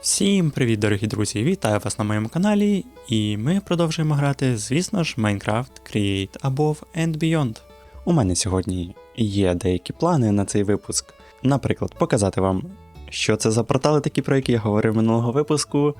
Всім привіт, дорогі друзі! Вітаю вас на моєму каналі, і ми продовжуємо грати, звісно ж, Minecraft Create Above and Beyond. У мене сьогодні є деякі плани на цей випуск. Наприклад, показати вам, що це за портали такі, про які я говорив минулого випуску,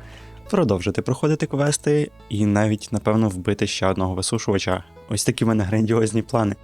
продовжити проходити квести і навіть, напевно, вбити ще одного висушувача. Ось такі в мене грандіозні плани.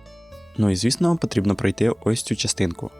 Ну і звісно, потрібно пройти ось цю частинку.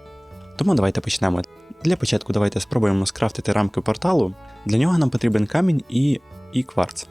Тому давайте почнемо. Для початку давайте спробуємо скрафтити рамки порталу. Для нього нам потрібен камінь і, і кварц.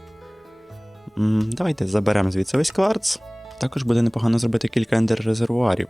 Давайте заберемо звідси весь кварц. Також буде непогано зробити кілька ендер-резервуарів.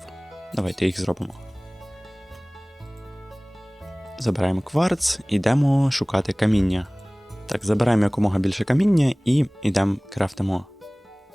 Давайте їх зробимо. Забираємо кварц, йдемо шукати каміння. Так, забираємо якомога більше каміння і йдемо крафтимо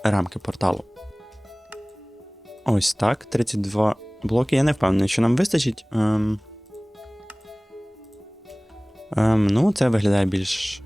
рамки порталу. Ось так, 32 блоки. Я не впевнений, що нам вистачить. Ем... Ем, ну, це виглядає більш,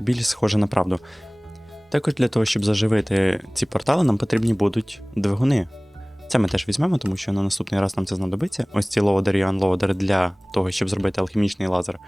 більш схоже на правду. Також для того, щоб заживити ці портали, нам потрібні будуть двигуни. Це ми теж візьмемо, тому що на наступний раз нам це знадобиться. Ось ці лоудер і анлоудер для того, щоб зробити алхімічний лазер.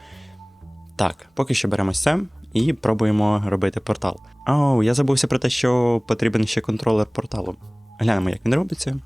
Так, поки що беремо це і пробуємо робити портал. Оу, я забувся про те, що потрібен ще контролер порталу. Глянемо, як він робиться.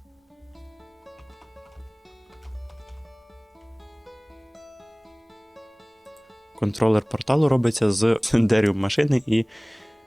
Контролер порталу робиться з дерева машини і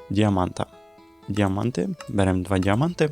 діаманта. Діаманти. Беремо два діаманти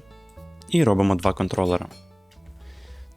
і робимо два контролера.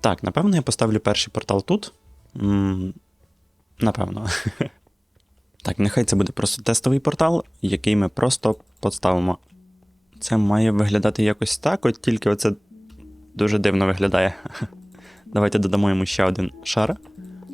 Так, напевно, я поставлю перший портал тут. м напевно. Так, нехай це буде просто тестовий портал, який ми просто поставимо. Це має виглядати якось так, от тільки оце дуже дивно виглядає. Давайте додамо йому ще один шар.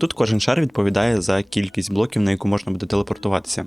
Тут кожен шар відповідає за кількість блоків, на яку можна буде телепортуватися.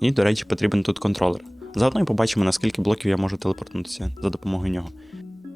І, до речі, потрібен тут контролер. Заодно і побачимо, наскільки блоків я можу телепортнутися за допомогою нього.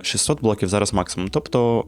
600 блоків зараз максимум, тобто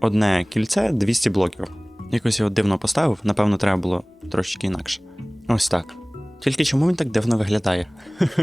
одне кільце 200 блоків. Якось його дивно поставив, напевно, треба було трошечки інакше. Ось так. Тільки чому він так дивно виглядає?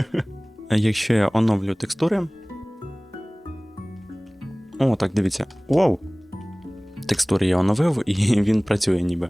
Якщо я оновлю текстури. О, так, дивіться. Вау! Текстури я оновив, і він працює ніби.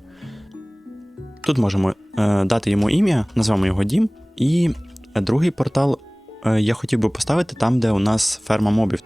Тут можемо е, дати йому ім'я, назвемо його Дім. І другий портал е, я хотів би поставити там, де у нас ферма мобів.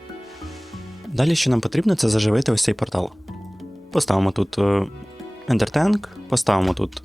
Далі, що нам потрібно, це заживити ось цей портал. Поставимо тут е, Tank, поставимо тут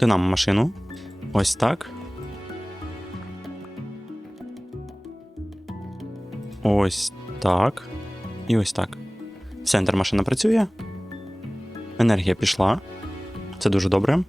динамо машину. Ось так. Ось так. І ось так. Центр машина працює. Енергія пішла. Це дуже добре.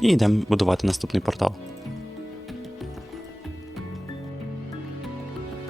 І йдемо будувати наступний портал.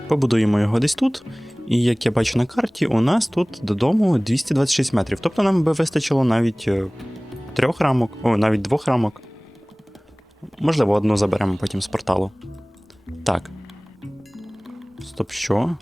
Побудуємо його десь тут. І як я бачу на карті, у нас тут додому 226 метрів. Тобто нам би вистачило навіть е, трьох рамок, о, навіть двох рамок. Можливо, одну заберемо потім з порталу. Так. Стоп, що?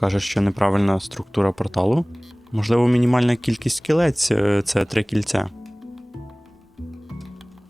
Каже, що неправильна структура порталу. Можливо, мінімальна кількість кілець е, це три кільця.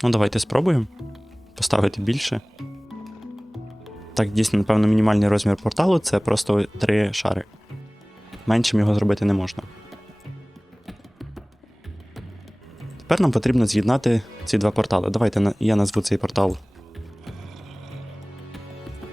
Ну, давайте спробуємо. Поставити більше. Так, дійсно, напевно, мінімальний розмір порталу це просто три шари. Меншим його зробити не можна. Тепер нам потрібно з'єднати ці два портали. Давайте я назву цей портал.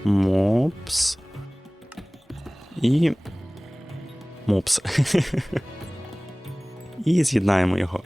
Мопс. І. Мопс. І з'єднаємо його.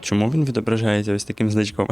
Чому він відображається ось таким значком?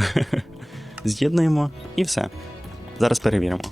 З'єднуємо і все. Зараз перевіримо.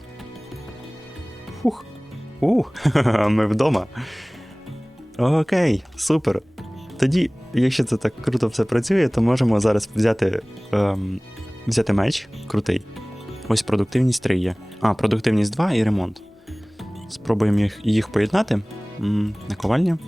Фух. Ух, ми вдома. Окей, супер. Тоді, якщо це так круто все працює, то можемо зараз взяти, ем, взяти меч крутий. Ось продуктивність 3 є. А, продуктивність 2 і ремонт. Спробуємо їх, їх поєднати. Наковальня.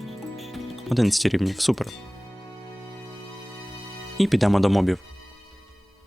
11 рівнів, супер. І підемо до мобів.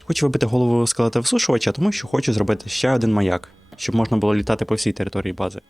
Хочу вибити голову скелета всушувача, тому що хочу зробити ще один маяк, щоб можна було літати по всій території бази.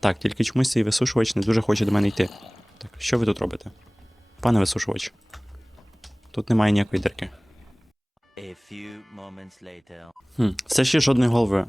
Так, тільки чомусь цей висушувач не дуже хоче до мене йти. Так, що ви тут робите? Пане висушувач. Тут немає ніякої дірки. A few moments later. Хм, все ще жодної голови.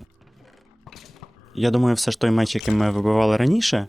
Я думаю, все ж той меч, який ми вибивали раніше,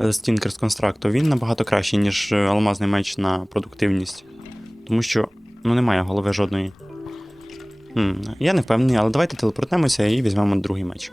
е, з Construct, він набагато кращий, ніж е, алмазний меч на продуктивність. Тому що ну, немає голови жодної. Хм, я не впевнений, але давайте телепортнемося і візьмемо другий меч.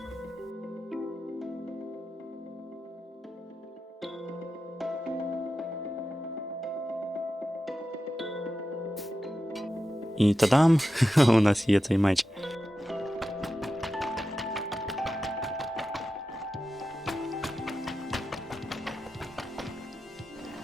І тадам! У нас є цей меч.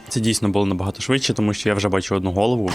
Це дійсно було набагато швидше, тому що я вже бачу одну голову,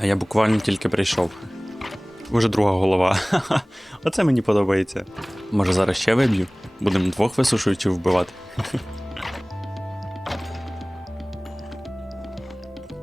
а я буквально тільки прийшов. Уже друга голова. Оце мені подобається. Може зараз ще виб'ю? Будемо двох висушуючів вбивати.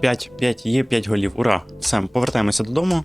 П'ять, п'ять, є п'ять голів. Ура! Все, повертаємося додому.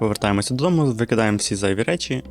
Повертаємося додому, викидаємо всі зайві речі.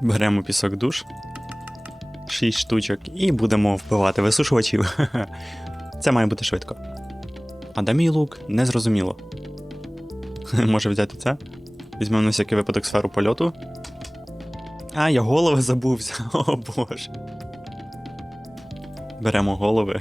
Беремо пісок душ. 6 штучок і будемо вбивати висушувачів. Це має бути швидко. А де мій лук? Незрозуміло. Може взяти це? Візьмемо на всякий випадок сферу польоту. А, я голови забувся. О боже. Беремо голови.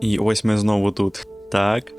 І ось ми знову тут. Так.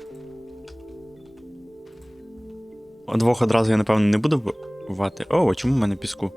Двох одразу я, напевно, не буду вбивати. О, чому в мене піску?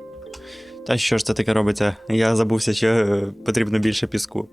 Та що ж це таке робиться? Я забувся, що е, потрібно більше піску.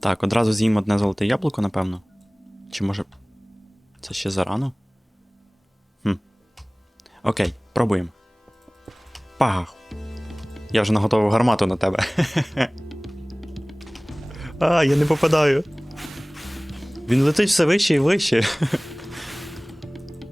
Так, одразу з'їм одне золоте яблуко, напевно. Чи може. Це ще зарано? Хм. Окей, пробуємо. Пах! Я вже наготовив гармату на тебе. а, я не попадаю. Він летить все вище і вище.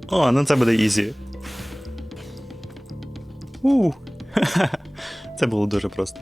О, ну це буде ізі. У. Це було дуже просто.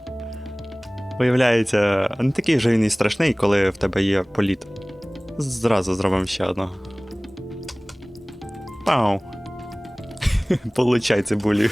Виявляється, не такий вже він і страшний, коли в тебе є політ. Зразу зробимо ще одного. Пау. Получай цибулю.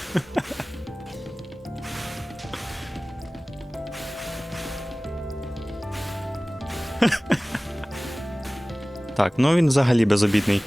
Так, ну він взагалі безобідний.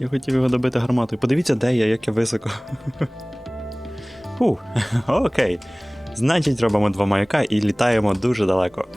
Я хотів його добити гарматою. Подивіться, де я, як я високо. Фу, окей. Значить, робимо два маяка і літаємо дуже далеко.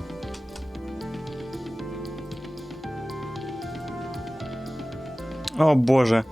О боже.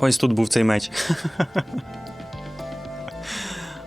Ось тут був цей меч.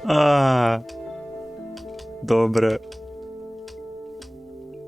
а, Добре.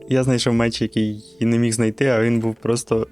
Я знайшов меч, який і не міг знайти, а він був просто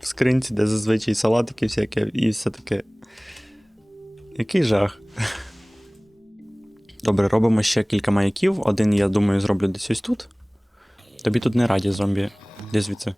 в скринці, де зазвичай салатики всякі і все таке. Який жах. Добре, робимо ще кілька маяків. Один, я думаю, зроблю десь ось тут. Тобі тут не раді зомбі. Де звідси?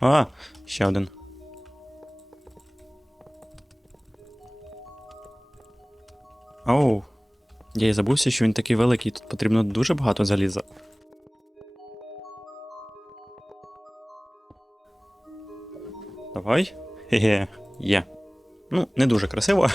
А, ще один. Оу. Я і забувся, що він такий великий, тут потрібно дуже багато заліза. Давай. Хе-хе, є. Ну, не дуже красиво.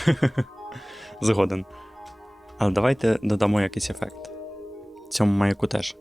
Згоден. Але давайте додамо якийсь ефект. Цьому маяку теж.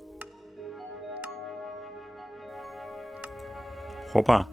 Хопа.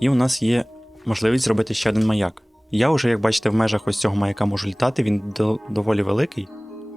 І у нас є можливість зробити ще один маяк. Я вже, як бачите, в межах ось цього маяка можу літати, він до- доволі великий.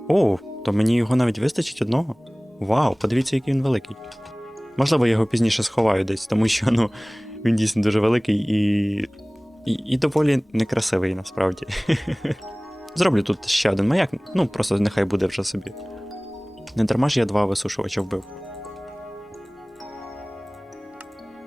О, то мені його навіть вистачить одного. Вау, подивіться, який він великий. Можливо, я його пізніше сховаю десь, тому що ну, він дійсно дуже великий і. і, і доволі некрасивий насправді. Зроблю тут ще один маяк, ну просто нехай буде вже собі. Не дарма ж я два висушувача вбив.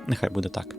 Нехай буде так.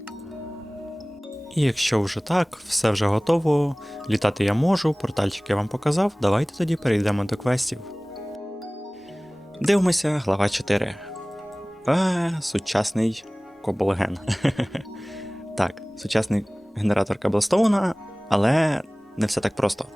І якщо вже так, все вже готово, літати я можу, портальчик я вам показав, давайте тоді перейдемо до квестів. Дивимося, глава 4. А, сучасний коблген. так, сучасний генератор Каблстоуна, але не все так просто.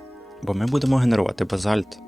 Бо ми будемо генерувати базальт.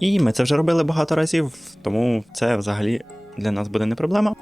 І ми це вже робили багато разів, тому це взагалі для нас буде не проблема.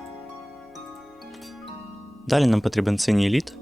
Далі нам потрібен синій лід.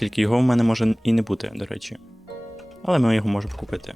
Тільки його в мене може і не бути, до речі. Але ми його можемо купити.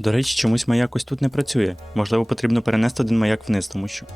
До речі, чомусь маяк ось тут не працює. Можливо, потрібно перенести один маяк вниз, тому що.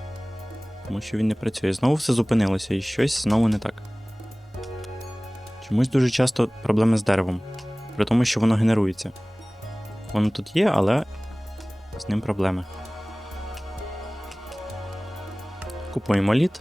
Тому що він не працює. Знову все зупинилося і щось знову не так. Чомусь дуже часто проблеми з деревом. При тому, що воно генерується. Воно тут є, але з ним проблеми. Купуємо лід.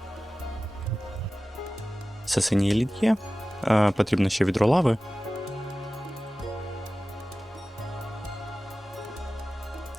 Це синій лід є. Е, потрібно ще відро лави.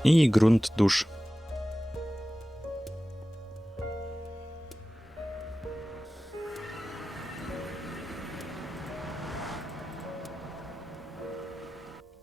І ґрунт душ.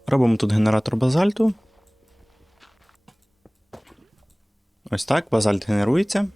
Робимо тут генератор базальту. Ось так, базальт генерується.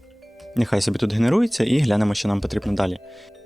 Нехай собі тут генерується, і глянемо, що нам потрібно далі.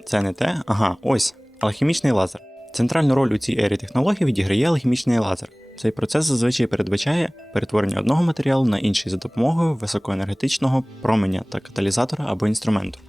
Це не те. Ага, ось алхімічний лазер. Центральну роль у цій ері технологій відіграє алхімічний лазер. Цей процес зазвичай передбачає перетворення одного матеріалу на інший за допомогою високоенергетичного променя та каталізатора або інструменту.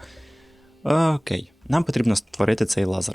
Окей, нам потрібно створити цей лазер.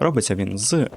Робиться він з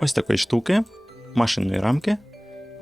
ось такої штуки, машинної рамки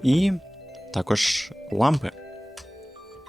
і також лампи.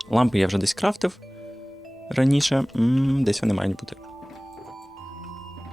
Лампи я вже десь крафтив раніше, М, десь вони мають бути.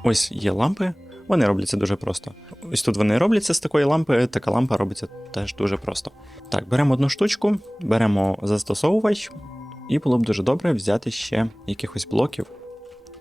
Ось є лампи, вони робляться дуже просто. Ось тут вони робляться з такої лампи, така лампа робиться теж дуже просто. Так, беремо одну штучку, беремо застосовувач, і було б дуже добре взяти ще якихось блоків.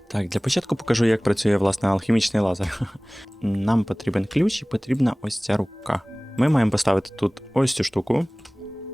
Так, для початку покажу, як працює власне алхімічний лазер. Нам потрібен ключ і потрібна ось ця рука. Ми маємо поставити тут ось цю штуку,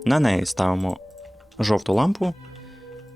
на неї ставимо жовту лампу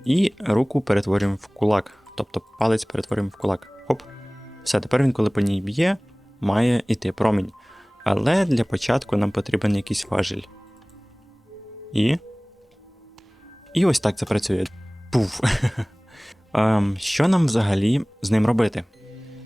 і руку перетворюємо в кулак. Тобто палець перетворюємо в кулак. Хоп. Все, тепер він, коли по ній б'є, має йти промінь. Але для початку нам потрібен якийсь важіль. І. І ось так це працює. Пуф. ем, що нам взагалі з ним робити?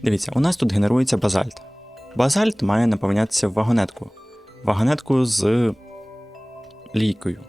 Дивіться, у нас тут генерується базальт. Базальт має наповнятися в вагонетку. Вагонетку з лійкою.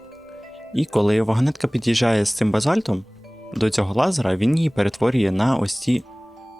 І коли вагонетка під'їжджає з цим базальтом до цього лазера, він її перетворює на ось ці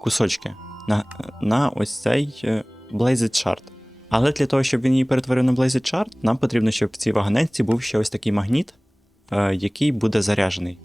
кусочки, на, на ось цей е, Blazed Shard. Але для того, щоб він її перетворив на Blazed Shard, нам потрібно, щоб в цій вагонетці був ще ось такий магніт, е, який буде заряджений.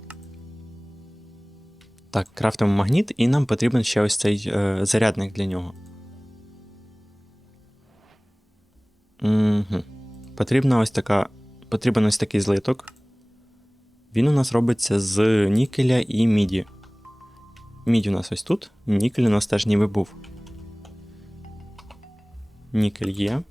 Так, крафтимо магніт, і нам потрібен ще ось цей е, зарядник для нього. Угу. Потрібна ось така. Потрібен ось такий злиток. Він у нас робиться з нікеля і міді. Мідь у нас ось тут, нікель у нас теж ніби був. Нікель є.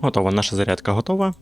Готово, наша зарядка готова.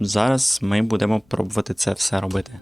Зараз ми будемо пробувати це все робити.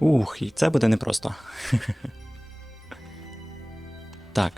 Ух, і це буде непросто. Так,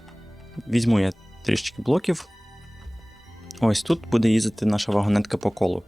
візьму я трішечки блоків. Ось тут буде їздити наша вагонетка по колу.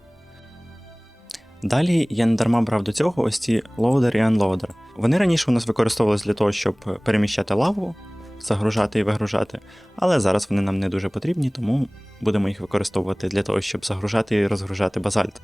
Далі я не дарма брав до цього ось ці лоудер і анлоудер. Вони раніше у нас використовувалися для того, щоб переміщати лаву, загружати і вигружати, але зараз вони нам не дуже потрібні, тому будемо їх використовувати для того, щоб загружати і розгружати базальт.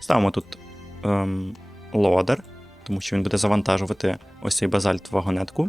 Ставимо тут ем, лоадер, тому що він буде завантажувати ось цей базальт в вагонетку.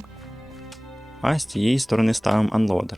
А з цієї сторони ставимо unloader.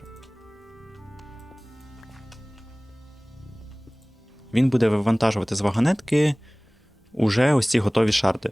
Він буде вивантажувати з вагонетки уже ось ці готові шарди.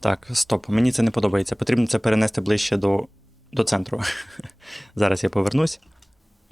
Так, стоп, мені це не подобається. Потрібно це перенести ближче до, до центру. Зараз я повернусь.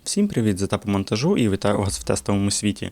Всім привіт з етапу монтажу і вітаю вас в тестовому світі.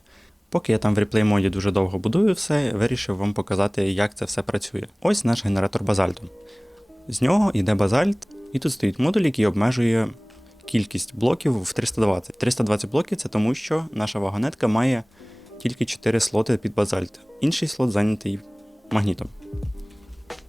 Поки я там в реплей-моді дуже довго будую все, вирішив вам показати, як це все працює. Ось наш генератор базальту. З нього йде базальт, і тут стоїть модуль, який обмежує кількість блоків в 320. 320 блоків це тому, що наша вагонетка має тільки 4 слоти під базальт. Інший слот зайнятий магнітом.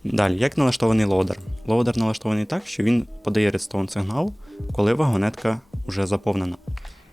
Далі, як налаштований лоудер? Лоудер налаштований так, що він подає редстоун сигнал, коли вагонетка вже заповнена.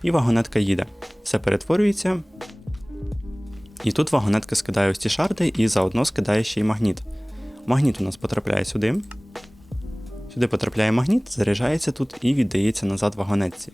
І вагонетка їде. Все перетворюється. І тут вагонетка скидає ось ці шарди і заодно скидає ще й магніт. Магніт у нас потрапляє сюди. Сюди потрапляє магніт, заряджається тут і віддається назад вагонетці.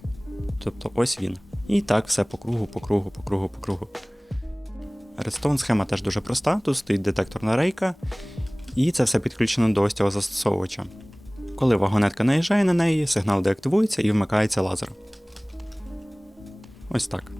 Тобто ось він. І так все по кругу, по кругу, по кругу, по кругу. Redstone схема теж дуже проста. Тут стоїть детекторна рейка, і це все підключено до ось цього застосовувача. Коли вагонетка наїжджає на неї, сигнал деактивується і вмикається лазер. Ось так.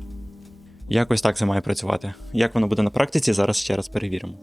Якось так це має працювати. Як воно буде на практиці, зараз ще раз перевіримо.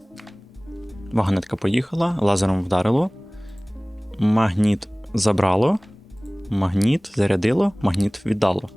Вагонетка поїхала, лазером вдарило. Магніт забрало. Магніт зарядило, магніт віддало.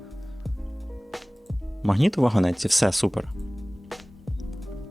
Магніт у вагонетці, все супер.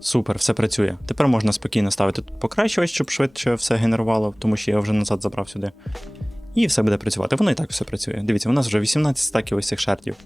Супер, все працює. Тепер можна спокійно ставити тут покращувач, щоб швидше все генерувало, тому що я вже назад забрав сюди. І все буде працювати. Воно і так все працює. Дивіться, у нас вже 18 стаків ось цих шартів.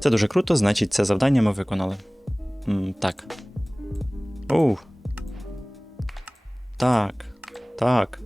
Це дуже круто, значить, це завдання ми виконали. М, так. Оу. Так. Так.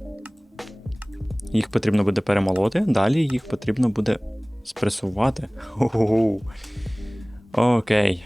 Їх потрібно буде перемолоти, далі їх потрібно буде спресувати. Ху-ху-ху. Окей.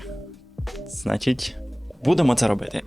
Значить, будемо це робити.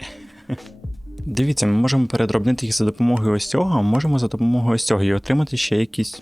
Дивіться, ми можемо передробнити їх за допомогою ось цього, а можемо за допомогою ось цього і отримати ще якийсь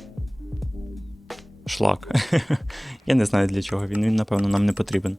шлак. Я не знаю для чого він, він, напевно, нам не потрібен.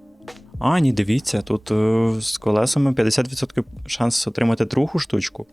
А, ні, дивіться, тут е, з колесами 50% шанс отримати другу штучку,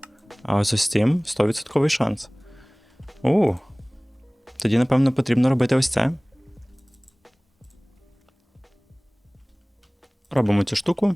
а ось з цим 100% шанс. О, тоді, напевно, потрібно робити ось це. Робимо цю штуку.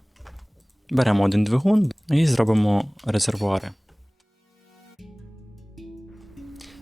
Беремо один двигун і зробимо резервуари.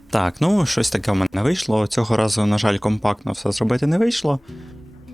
Так, ну щось таке в мене вийшло. Цього разу, на жаль, компактно все зробити не вийшло.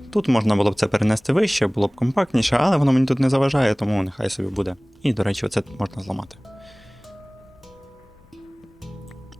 Тут можна було б це перенести вище, було б компактніше, але воно мені тут не заважає, тому нехай собі буде. І, до речі, оце можна зламати.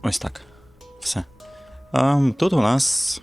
Ось так. Все. Тут у нас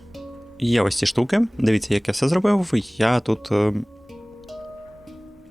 є ось ці штуки. Дивіться, як я все зробив. Я тут ем,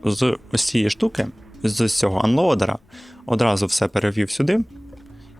з ось цієї штуки, з цього анлоадера, одразу все перевів сюди.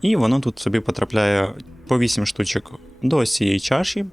І воно тут собі потрапляє по 8 штучок до цієї чаші,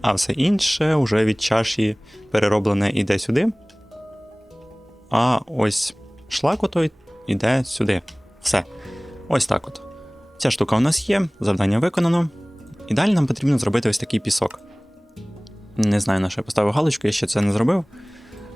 а все інше вже від чаші перероблене іде сюди. А ось шлак отой іде сюди. Все. Ось так от. Ця штука у нас є, завдання виконано. І далі нам потрібно зробити ось такий пісок. Не знаю, на що я поставив галочку, я ще це не зробив.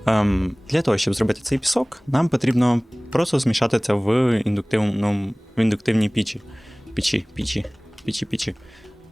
Ем, для того, щоб зробити цей пісок, нам потрібно просто змішати це в, індуктивному, в індуктивній пічі. Пічі, пічі, пічі, пічі.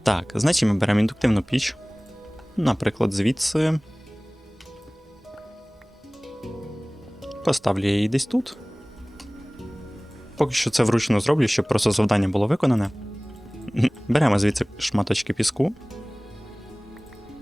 Так, значить ми беремо індуктивну піч. Наприклад, звідси. Поставлю її десь тут. Поки що це вручну зроблю, щоб просто завдання було виконане. Беремо звідси шматочки піску.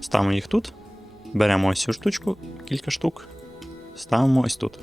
Ставимо їх тут. Беремо ось цю штучку, кілька штук. Ставимо ось тут.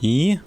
І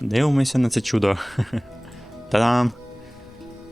дивимося на це чудо. Та-дам!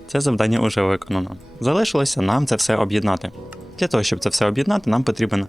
Це завдання вже виконано. Залишилося нам це все об'єднати. Для того, щоб це все об'єднати, нам потрібен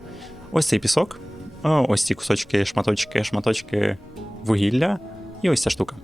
ось цей пісок, ось ці кусочки, шматочки, шматочки вугілля і ось ця штука.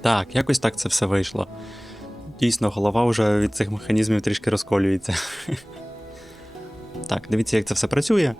Так, якось так це все вийшло. Дійсно, голова вже від цих механізмів трішки розколюється. Так, дивіться, як це все працює.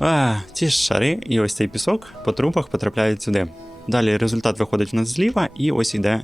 А, ці шари і ось цей пісок по трубах потрапляють сюди. Далі результат виходить в нас зліва і ось йде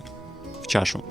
в чашу.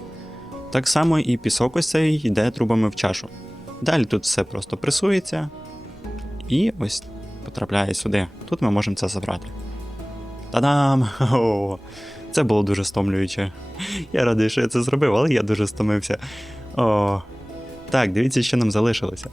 Так само і пісок ось цей йде трубами в чашу. Далі тут все просто пресується і ось потрапляє сюди. Тут ми можемо це забрати. Та-дам! О, це було дуже стомлююче. Я радий, що я це зробив, але я дуже стомився. О. Так, дивіться, що нам залишилося.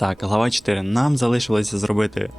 Так, глава 4. Нам залишилося зробити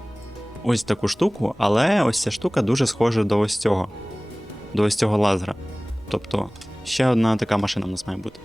ось таку штуку, але ось ця штука дуже схожа до ось цього. До ось цього лазера. Тобто, ще одна така машина в нас має бути.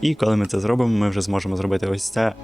І коли ми це зробимо, ми вже зможемо зробити ось це.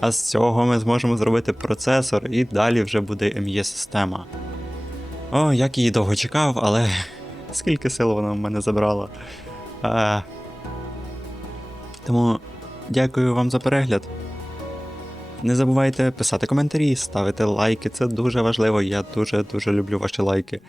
А з цього ми зможемо зробити процесор, і далі вже буде ME-система. О, як її довго чекав, але скільки сил вона в мене забрала. А... Тому дякую вам за перегляд. Не забувайте писати коментарі, ставити лайки, це дуже важливо. Я дуже дуже люблю ваші лайки.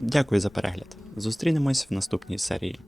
Дякую за перегляд. Зустрінемось в наступній серії.